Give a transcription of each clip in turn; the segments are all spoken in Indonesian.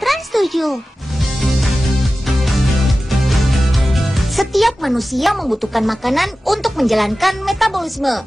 Trans 7. Setiap manusia membutuhkan makanan untuk menjalankan metabolisme.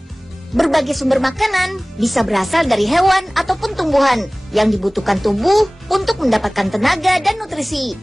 Berbagai sumber makanan bisa berasal dari hewan ataupun tumbuhan yang dibutuhkan tubuh untuk mendapatkan tenaga dan nutrisi.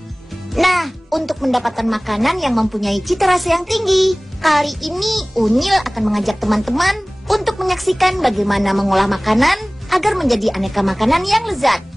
Nah, untuk mendapatkan makanan yang mempunyai cita rasa yang tinggi, kali ini Unyil akan mengajak teman-teman untuk menyaksikan bagaimana mengolah makanan agar menjadi aneka makanan yang lezat.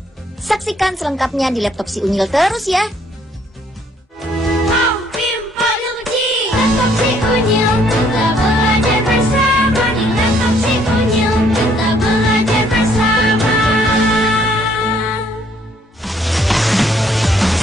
Saksikan selengkapnya di laptop si Unyil terus ya.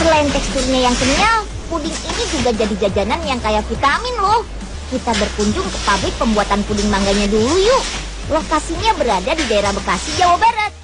Selain teksturnya yang kenyal, puding ini juga jadi jajanan yang kaya vitamin loh. Kita berkunjung ke pabrik pembuatan puding mangganya dulu yuk. Lokasinya berada di daerah Bekasi, Jawa Barat.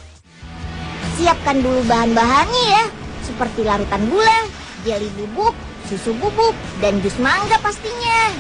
Siapkan dulu bahan-bahannya ya, seperti larutan gula, jeli bubuk, susu bubuk, dan jus mangga pastinya.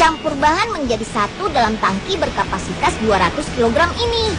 Campur bahan menjadi satu dalam tangki berkapasitas 200 kg ini.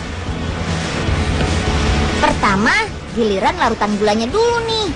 Pertama, giliran larutan gulanya dulu nih.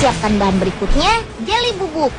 Siapkan bahan berikutnya, jeli bubuk.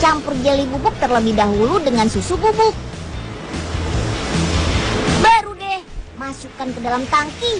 Campur jeli bubuk terlebih dahulu dengan susu bubuk. Masukkan ke dalam tangki.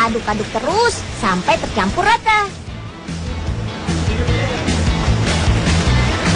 Aduk-aduk terus sampai tercampur rata.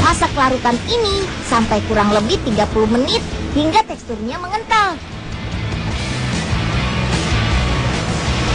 Masak larutan ini sampai kurang lebih 30 menit hingga teksturnya mengental.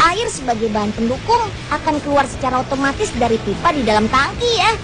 Air sebagai bahan pendukung akan keluar secara otomatis dari pipa di dalam tangki ya.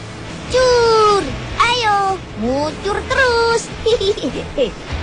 Cur, ayo, ngucur terus.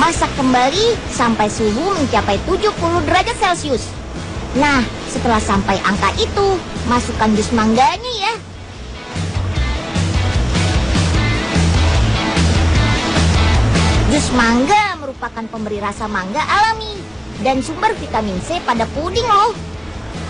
Masak kembali sampai suhu mencapai 70 derajat Celcius. Nah, setelah sampai angka itu, masukkan jus mangganya ya. Jus mangga merupakan pemberi rasa mangga alami dan sumber vitamin C pada puding loh.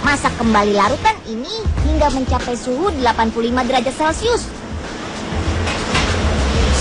Masak kembali larutan ini hingga mencapai suhu 85 derajat Celcius.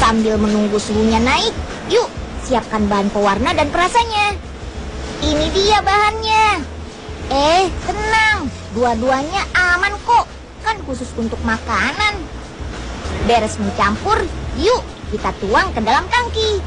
Sambil menunggu suhunya naik, yuk siapkan bahan pewarna dan perasanya. Ini dia bahannya. Eh, tenang, dua-duanya aman kok. Kan khusus untuk makanan. Beres mencampur, yuk kita tuang ke dalam tangki.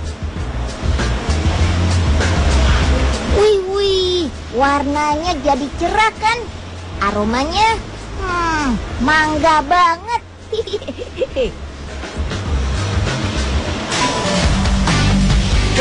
Wih, wih, warnanya jadi cerah kan? Aromanya, hmm, mangga banget.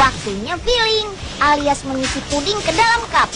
Waktunya filling, alias mengisi puding ke dalam cup.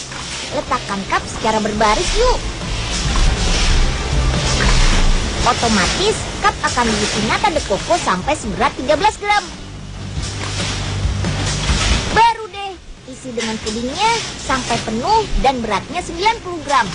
Letakkan cup secara berbaris yuk. Otomatis, cup akan diisi nata de coco sampai seberat 13 gram. Baru deh, isi dengan pudingnya sampai penuh dan beratnya 90 gram.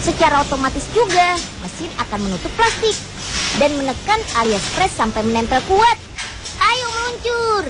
Secara otomatis juga, mesin akan menutup plastik dan menekan alias press sampai menempel kuat. Meluncur.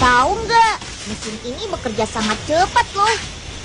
Tahu nggak, mesin ini bekerja sangat cepat loh.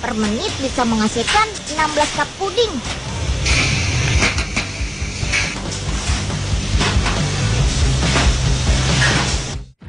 Per menit bisa menghasilkan 16 cup puding.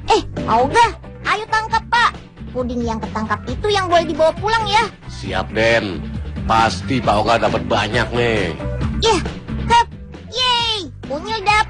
Eh, mau gak? Ayo tangkap, Pak. Puding yang ketangkap itu yang boleh dibawa pulang ya. Siap, Den. Pasti Pak Oga dapat banyak nih. Ya, kep. Yeay, Unyil dapat.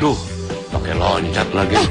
Duh, pakai loncat lagi. Eh,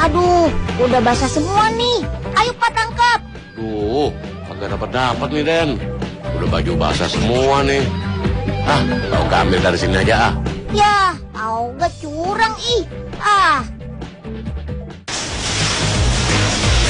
aduh, udah basah semua nih. Ayo Pak tangkap. Duh, kagak dapat dapat nih, Den. Udah baju basah semua nih. Ah, Oga ambil dari sini aja ah. Ya, Auga curang ih. Ah.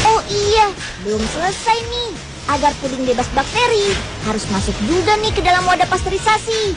Oh iya, belum selesai nih. Agar puding bebas bakteri, harus masuk juga nih ke dalam wadah pasteurisasi.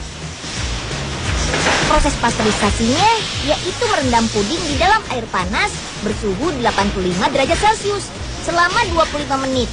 Proses pasteurisasinya yaitu merendam puding di dalam air panas bersuhu 85 derajat Celcius selama 25 menit.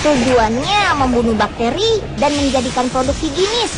Tujuannya membunuh bakteri dan menjadikan produk higienis.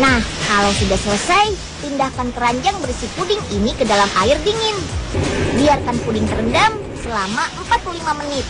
Nah, kalau sudah selesai, pindahkan keranjang berisi puding ini ke dalam air dingin. Biarkan puding terendam selama 45 menit.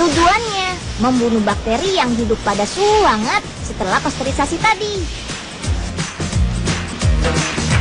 Tujuannya membunuh bakteri yang hidup pada suhu hangat setelah pasteurisasi tadi.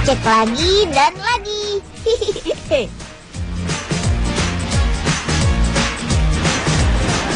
Cek lagi dan lagi.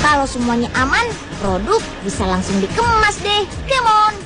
Kalau semuanya aman, produk bisa langsung dikemas deh. Come on.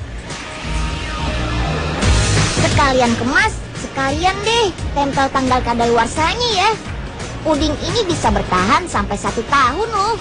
Sekalian kemas, sekalian deh tempel tanggal kadaluarsanya ya. Puding ini bisa bertahan sampai satu tahun loh.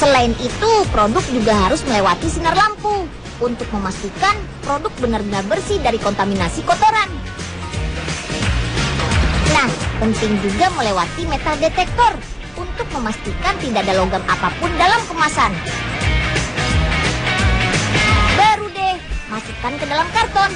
Selain itu, produk juga harus melewati sinar lampu untuk memastikan produk benar-benar bersih dari kontaminasi kotoran. Nah, penting juga melewati metal detektor untuk memastikan tidak ada logam apa pun dalam kemasan. Baru deh, masukkan ke dalam karton.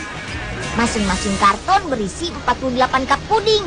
Masing-masing karton berisi 48 cup puding.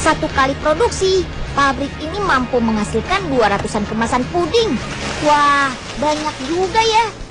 Satu kali produksi, pabrik ini mampu menghasilkan 200-an kemasan puding. Wah, banyak juga ya.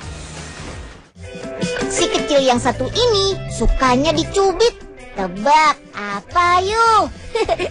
Si kecil yang satu ini sukanya dicubit. Tebak apa yuk?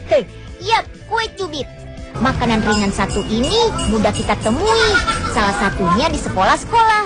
Yap, kue cubit. Makanan ringan satu ini mudah kita temui. Salah satunya di sekolah-sekolah.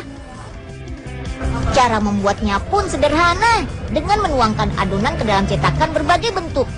Cara membuatnya pun sederhana dengan menuangkan adonan ke dalam cetakan berbagai bentuk.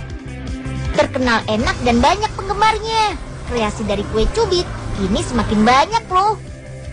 Terkenal enak dan banyak penggemarnya. Kreasi dari kue cubit kini semakin banyak loh.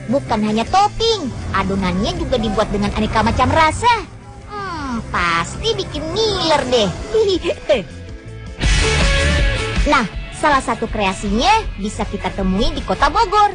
Bukan hanya topping, adonannya juga dibuat dengan aneka macam rasa. Hmm, pasti bikin ngiler deh. nah, salah satu kreasinya bisa kita temui di kota Bogor.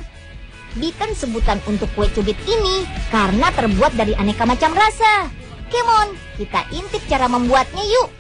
Bikin sebutan untuk kue cubit ini karena terbuat dari aneka macam rasa. Kemon, kita intip cara membuatnya yuk.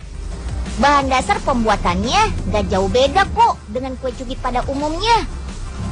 Bahan dasar pembuatannya gak jauh beda kok dengan kue cubit pada umumnya.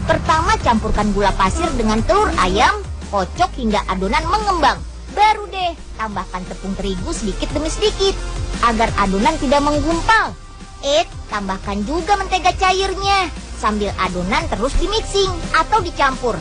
Pertama campurkan gula pasir dengan telur ayam, kocok hingga adonan mengembang. Baru deh tambahkan tepung terigu sedikit demi sedikit agar adonan tidak menggumpal. Eh, tambahkan juga mentega cairnya sambil adonan terus dimixing atau dicampur.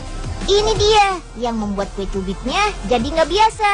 Ini dia yang membuat kue cubitnya jadi nggak biasa.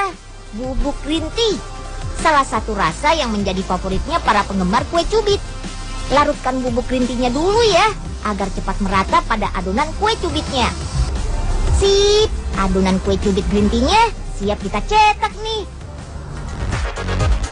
Bubuk tea. Salah satu rasa yang menjadi favoritnya para penggemar kue cubit. Larutkan bubuk green tea-nya dulu ya, agar cepat merata pada adonan kue cubitnya. Sip, adonan kue cubit green tea-nya siap kita cetak nih.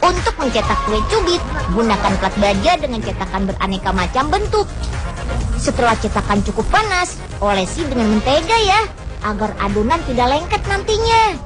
Untuk mencetak kue cubit, gunakan plat baja dengan cetakan beraneka macam bentuk. Setelah cetakan cukup panas, olesi dengan mentega ya, agar adonan tidak lengket nantinya.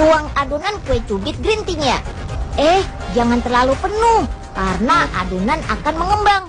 Tuang adonan kue cubit green tea-nya. Eh, jangan terlalu penuh, karena adonan akan mengembang.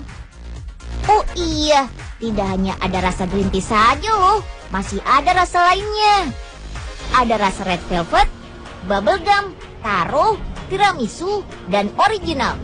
Oh iya, tidak hanya ada rasa green tea saja loh, masih ada rasa lainnya. Ada rasa red velvet, bubblegum, taro, tiramisu, dan original.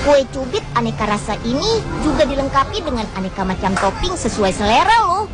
Kue cubit aneka rasa ini juga dilengkapi dengan aneka macam topping sesuai selera loh.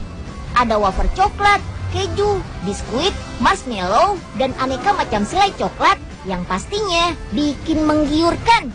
Ada wafer coklat, keju, biskuit, marshmallow, dan aneka macam selai coklat yang pastinya bikin menggiurkan.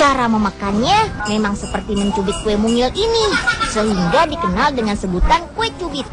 Cara memakannya memang seperti mencubit kue mungil ini, sehingga dikenal dengan sebutan kue cubit.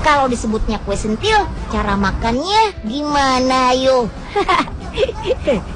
Kalau disebutnya kue sentil, cara makannya gimana yo?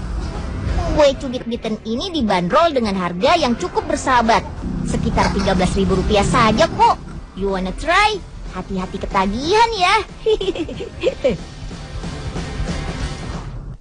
kue cubit biten ini dibanderol dengan harga yang cukup bersahabat, sekitar Rp13.000 saja kok. You wanna try? Hati-hati ketagihan ya.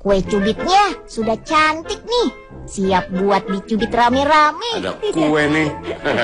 Kue cubitnya sudah cantik nih. Siap buat dicubit rame-rame. Ada kue nih.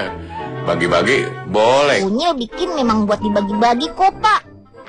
Bagi-bagi boleh. Unyil bikin memang buat dibagi-bagi kok, Pak.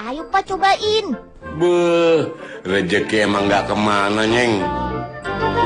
Ayo, Pak, cobain. Beuh, rezeki emang nggak ke mana, Nyeng.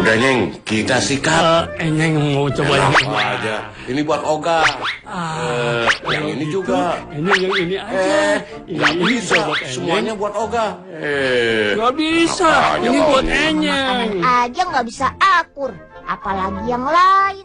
Udah, Nyeng, kita sikat. Eh, Nyeng mau coba yang Enak aja. Ini buat Oga. Eh, yang ini juga. Ini yang ini aja. Eh, nggak Ini bisa. buat. Semuanya buat Oga. Eh, Nggak bisa. Ini buat ini? Enyeng. Aja nggak bisa akur, apalagi yang lain.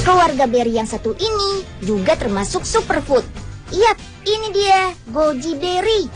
Keluarga Berry yang satu ini juga termasuk superfood. Yap, ini dia goji berry.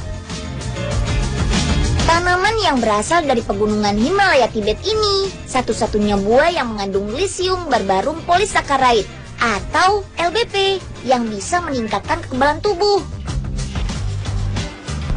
Tanaman yang berasal dari pegunungan Himalaya Tibet ini satu-satunya buah yang mengandung lisium barbarum polisaccharid atau LBP yang bisa meningkatkan kekebalan tubuh.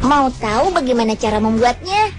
Mau tahu bagaimana cara membuatnya?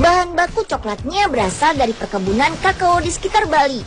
Bahan baku coklatnya berasal dari perkebunan kakao di sekitar Bali.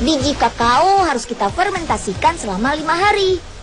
Biji kakao harus kita fermentasikan selama lima hari.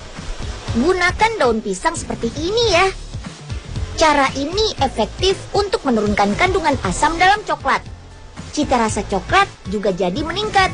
Gunakan daun pisang seperti ini ya. Cara ini efektif untuk menurunkan kandungan asam dalam coklat. Cita rasa coklat juga jadi meningkat.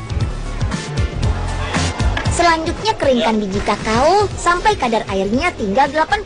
Selanjutnya keringkan biji kakao sampai kadar airnya tinggal 8%.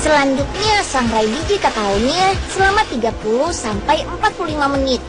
Selanjutnya sangrai biji kakaonya selama 30 sampai 45 menit.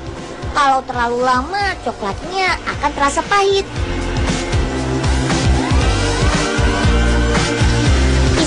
Kalau terlalu lama, coklatnya akan terasa pahit.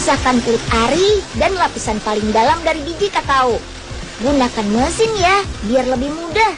Pisahkan kulit ari dan lapisan paling dalam dari biji kakao. Gunakan mesin ya, biar lebih mudah.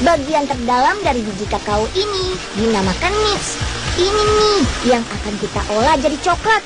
Bagian terdalam dari biji kakao ini dinamakan nibs. Ini nih yang akan kita olah jadi coklat.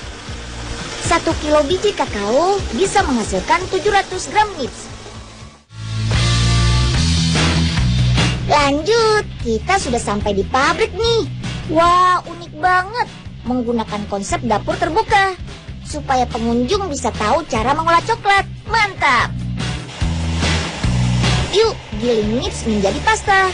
Satu kilo biji kakao bisa menghasilkan 700 gram nibs. Lanjut, kita sudah sampai di pabrik nih. Wah, unik banget. Menggunakan konsep dapur terbuka. Supaya pengunjung bisa tahu cara mengolah coklat. Mantap! Yuk, giling nips menjadi pasta.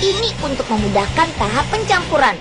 Ini untuk memudahkan tahap pencampuran.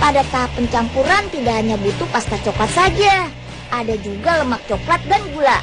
Pada tahap pencampuran tidak hanya butuh pasta coklat saja. Ada juga lemak coklat dan gula.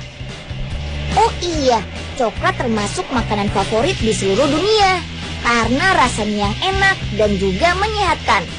Oh iya, coklat termasuk makanan favorit di seluruh dunia karena rasanya yang enak dan juga menyehatkan.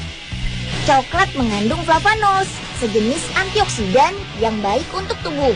Coklat mengandung flavonols, sejenis antioksidan yang baik untuk tubuh.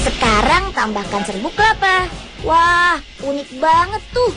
Sekarang tambahkan serbuk kelapa. Wah, unik banget tuh.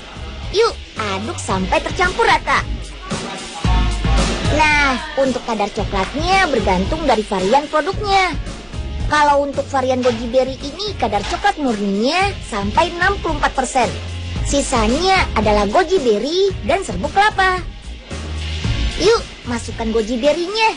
Yuk, aduk sampai tercampur rata. Nah, untuk kadar coklatnya bergantung dari varian produknya. Kalau untuk varian goji berry ini kadar coklat murninya sampai 64%. Sisanya adalah goji berry dan serbuk kelapa. Yuk, masukkan goji berry-nya.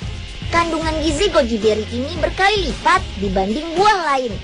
Kandungan gizi goji berry ini berkali lipat dibanding buah lain.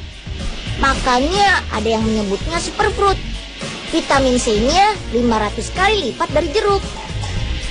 Makanya ada yang menyebutnya superfruit. Vitamin C-nya 500 kali lipat dari jeruk.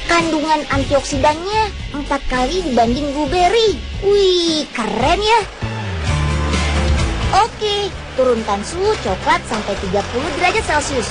Kandungan antioksidannya 4 kali dibanding blueberry. Wih, keren ya. Oke, turunkan suhu coklat sampai 30 derajat Celcius.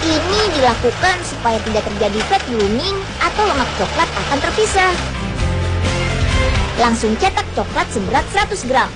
Ini dilakukan supaya tidak terjadi fat blooming atau lemak coklat akan terpisah. Langsung cetak coklat seberat 100 gram.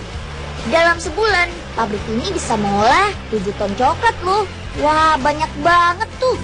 Dalam sebulan, pabrik ini bisa mengolah 7 ton coklat loh. Wah, banyak banget tuh.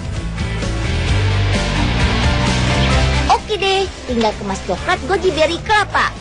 Oke deh, tinggal kemas coklat goji berry kelapa.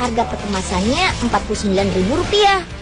Harga perkemasannya Rp49.000.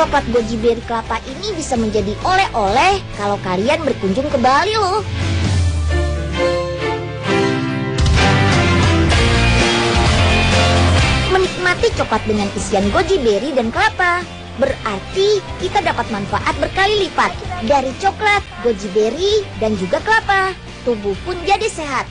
Coklat goji berry kelapa ini bisa menjadi oleh-oleh kalau kalian berkunjung ke Bali loh. Menikmati coklat dengan isian goji berry dan kelapa berarti kita dapat manfaat berkali lipat dari coklat, goji berry, dan juga kelapa. Tubuh pun jadi sehat.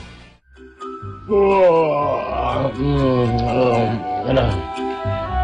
Hmm, hmm,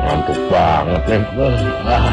ngantuk banget nih. Ah,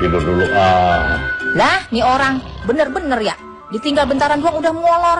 tidur dulu ah. Lah, nih orang bener-bener ya. Ditinggal bentaran doang udah molor.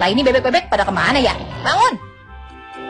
Lah ini bebek-bebek pada ke mana ya? Bangun!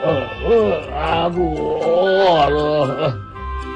Uh, uh, aduh, aduh.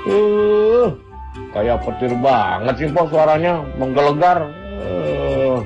Uh, kayak petir banget sih pos suaranya menggelegar. Uh,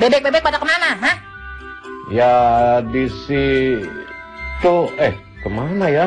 Bebek-bebek pada ke mana, hah? ya di situ, eh ke mana ya?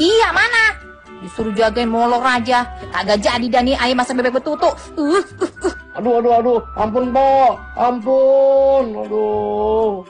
Iya, mana? Disuruh jagain molor aja. Kagak jadi dah nih ayam masa bebek betutu. Uh, uh, uh. Aduh, aduh, aduh, ampun po, ampun, aduh.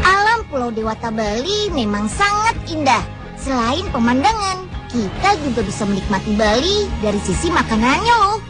Alam Pulau Dewata Bali memang sangat indah. Selain pemandangan, kita juga bisa menikmati Bali dari sisi makanannya loh.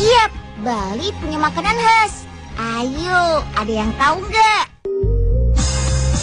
Yap, Bali punya makanan khas. Ayo, ada yang tahu nggak?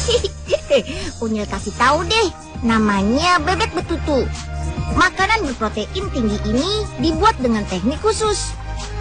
Unyil kasih tahu deh, namanya bebek betutu. Makanan berprotein tinggi ini dibuat dengan teknik khusus.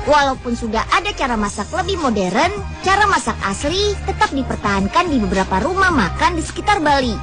Walaupun sudah ada cara masak lebih modern, cara masak asli tetap dipertahankan di beberapa rumah makan di sekitar Bali.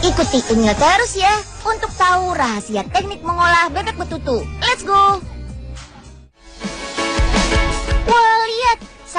Ikuti Unyil terus ya untuk tahu rahasia teknik mengolah bebek betutu. Let's go!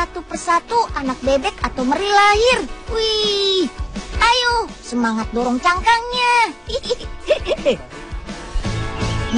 Satu persatu anak bebek atau meri lahir. Wih, ayo semangat dorong cangkangnya.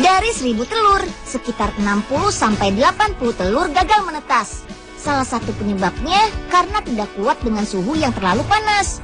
Dari 1000 telur, sekitar 60 sampai 80 telur gagal menetas. Salah satu penyebabnya karena tidak kuat dengan suhu yang terlalu panas.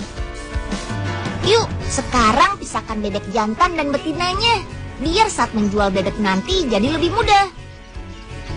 Yuk, sekarang pisahkan bebek jantan dan betinanya, biar saat menjual bebek nanti jadi lebih mudah.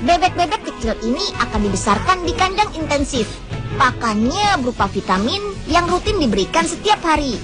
Bebek-bebek kecil ini akan dibesarkan di kandang intensif. Pakannya berupa vitamin yang rutin diberikan setiap hari.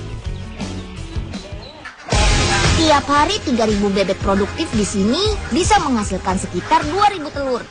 Tiap hari 3000 bebek produktif di sini bisa menghasilkan sekitar 2000 telur.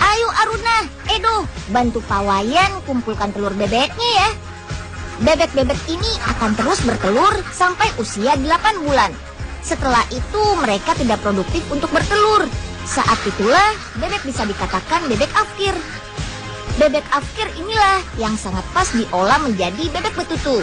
Ayo Aruna, Edo, bantu Pawayan kumpulkan telur bebeknya ya. Bebek-bebek ini akan terus bertelur sampai usia 8 bulan. Setelah itu mereka tidak produktif untuk bertelur. Saat itulah bebek bisa dikatakan bebek afkir. Bebek afkir inilah yang sangat pas diolah menjadi bebek betutu.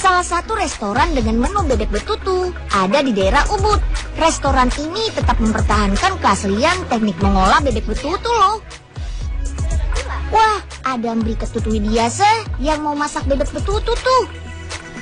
Salah satu restoran dengan menu bebek betutu ada di daerah Ubud. Restoran ini tetap mempertahankan keaslian teknik mengolah bebek betutu loh. Wah, ada Mbri Ketutu Widiasa yang mau masak bebek betutu tuh.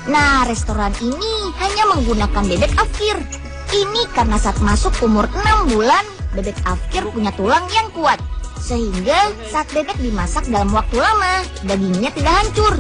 Nah, restoran ini hanya menggunakan bebek afkir. Ini karena saat masuk umur 6 bulan, bebek afkir punya tulang yang kuat. Sehingga saat bebek dimasak dalam waktu lama, dagingnya tidak hancur.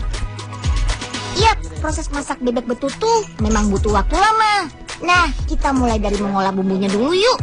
Yap, proses masak bebek betutu memang butuh waktu lama. Nah, kita mulai dari mengolah bumbunya dulu yuk.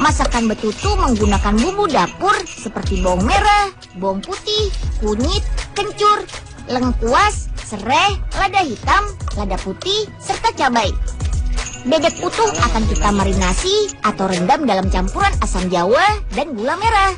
Masakan betutu menggunakan bumbu dapur seperti bawang merah, bawang putih, kunyit, kencur, lengkuas, serai, lada hitam, lada putih, serta cabai. Bebek utuh akan kita marinasi atau rendam dalam campuran asam jawa dan gula merah.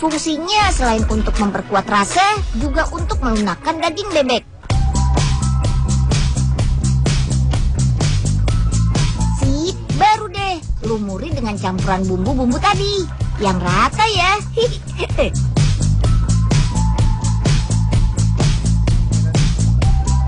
Fungsinya selain untuk memperkuat rasa, juga untuk melunakkan daging bebek. Lumuri dengan campuran bumbu-bumbu tadi. Yang rata ya.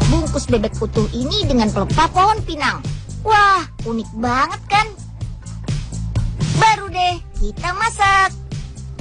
Bungkus bebek utuh ini dengan pelepah pohon pinang. Wah, unik banget kan? Baru deh, kita masak.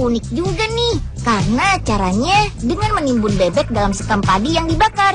Unik juga nih, karena caranya dengan menimbun bebek dalam sekam padi yang dibakar.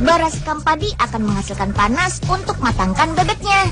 Bara sekam padi akan menghasilkan panas untuk matangkan bebeknya.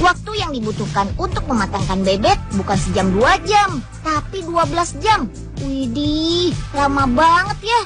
Waktu yang dibutuhkan untuk mematangkan bebek bukan sejam dua jam, tapi 12 jam. Widih, lama banget ya.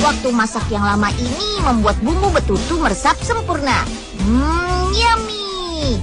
Waktu masak yang lama ini membuat bumbu betutu meresap sempurna. Hmm, yummy.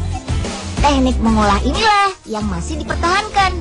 Teknik mengolah inilah yang masih dipertahankan.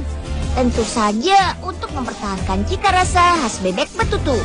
Tentu saja untuk mempertahankan cita rasa khas bebek betutu.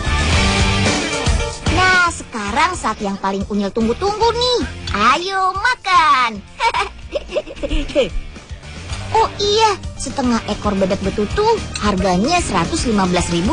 Nah, sekarang saat yang paling unyil tunggu-tunggu nih. Ayo makan. oh iya, setengah ekor bebek betutu harganya Rp115.000.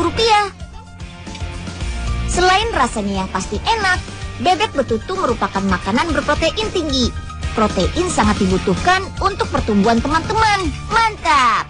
Selain rasanya yang pasti enak, bebek betutu merupakan makanan berprotein tinggi. Protein sangat dibutuhkan untuk pertumbuhan teman-teman. Mantap!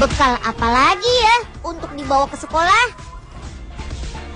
Bekal apa lagi ya untuk dibawa ke sekolah?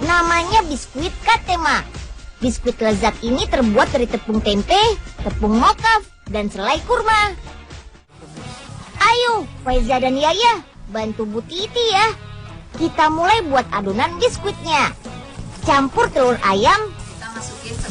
Namanya biskuit katema. Biskuit lezat ini terbuat dari tepung tempe, tepung mokaf, dan selai kurma. Ayo, Faiza dan Yaya, bantu Bu Titi ya. Kita mulai buat adonan biskuitnya. Campur telur ayam,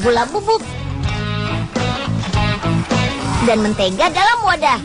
gula bubuk, dan mentega dalam wadah.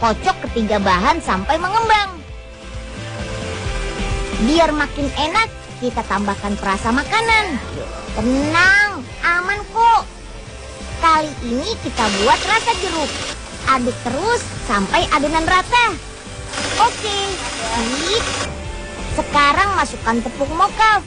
Kocok ketiga bahan sampai mengembang. Biar makin enak, kita tambahkan perasa makanan. Tenang, aman kok. Kali ini kita buat rasa jeruk. Aduk terus sampai adonan rata. Oke, sip. Sekarang masukkan tepung mokaf.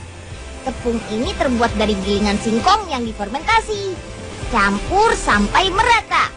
Tepung ini terbuat dari gilingan singkong yang difermentasi. Campur sampai merata.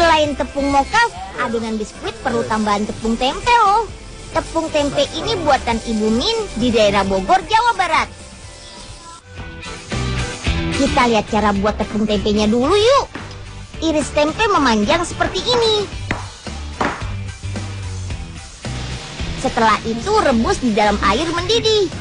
Selain tepung mokaf, adonan biskuit perlu tambahan tepung tempe loh. Tepung tempe ini buatan Ibu Min di daerah Bogor, Jawa Barat. Kita lihat cara buat tepung tempenya dulu yuk. Iris tempe memanjang seperti ini. Setelah itu rebus di dalam air mendidih.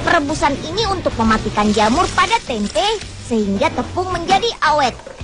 Perebusan ini untuk mematikan jamur pada tempe sehingga tepung menjadi awet.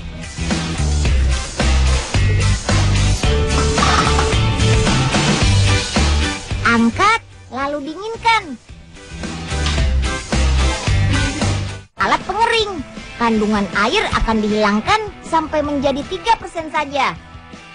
Angkat, lalu dinginkan. Alat pengering. Kandungan air akan dihilangkan sampai menjadi 3% saja.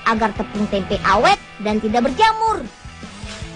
Agar tepung tempe awet dan tidak berjamur.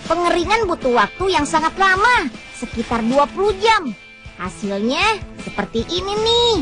Pengeringan butuh waktu yang sangat lama, sekitar 20 jam. Hasilnya seperti ini nih.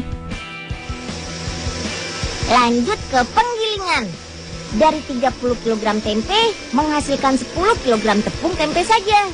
Lanjut ke penggilingan. Dari 30 kg tempe menghasilkan 10 kg tepung tempe saja.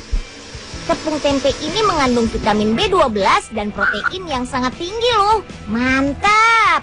Tepung tempe ini mengandung vitamin B12 dan protein yang sangat tinggi loh. Mantap!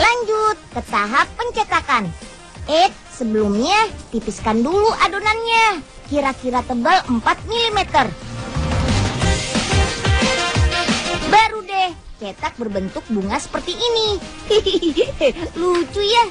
Lanjut ke tahap pencetakan. Eh, sebelumnya tipiskan dulu adonannya. Kira-kira tebal 4 mm. Baru deh cetak berbentuk bunga seperti ini. Lucu ya.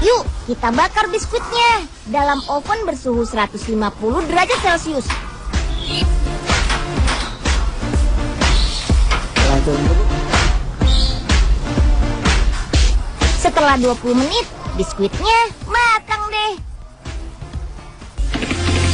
Yuk, kita bakar biskuitnya dalam oven bersuhu 150 derajat Celcius. Setelah 20 menit, biskuitnya matang deh.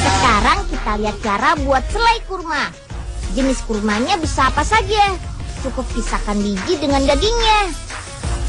Sekarang kita lihat cara buat selai kurma. Jenis kurmanya bisa apa saja. Cukup pisahkan biji dengan dagingnya.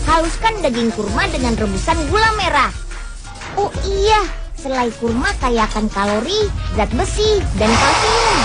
Haluskan daging kurma dengan rebusan gula merah. Oh iya, selai kurma kaya akan kalori, zat besi, dan kalsium.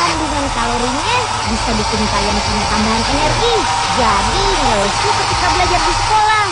Kandungan kalorinya bisa bikin kalian punya tambahan energi. Jadi nggak lesu ketika belajar di sekolah.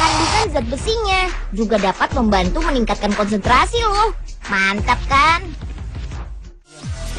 Kandungan zat besinya juga dapat membantu meningkatkan konsentrasi loh. Mantap kan?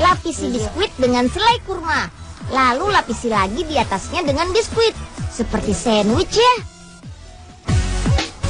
Lapisi biskuit dengan selai kurma. Lalu lapisi lagi di atasnya dengan biskuit. Seperti sandwich ya.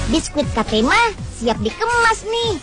Biskuit Katema siap dikemas nih.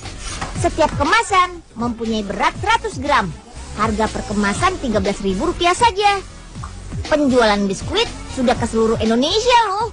Setiap kemasan mempunyai berat 100 gram. Harga per kemasan Rp13.000 saja. Penjualan biskuit sudah ke seluruh Indonesia loh.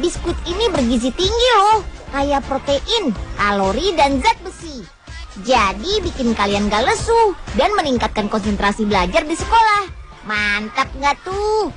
Biskuit ini bergizi tinggi loh, kaya protein, kalori, dan zat besi. Jadi bikin kalian gak lesu dan meningkatkan konsentrasi belajar di sekolah. Mantap nggak tuh?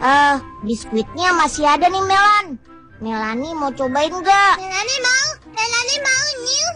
Eh, biskuitnya masih ada nih Melan. Melani mau cobain nggak? Melani mau, Melani mau New.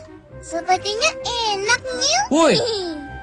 Sepertinya enak New. Woi,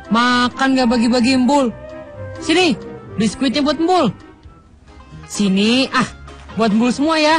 makan gak bagi-bagi embul. Sini, biskuitnya buat embul. Sini, ah, buat embul semua ya.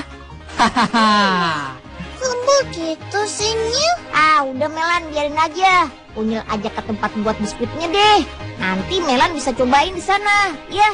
Hahaha. Kebul gitu sih New. Ah, udah Melan biarin aja. Unyil ajak ke tempat buat biskuitnya deh. Nanti Melan bisa cobain di sana, ya.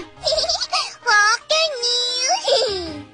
Oke New.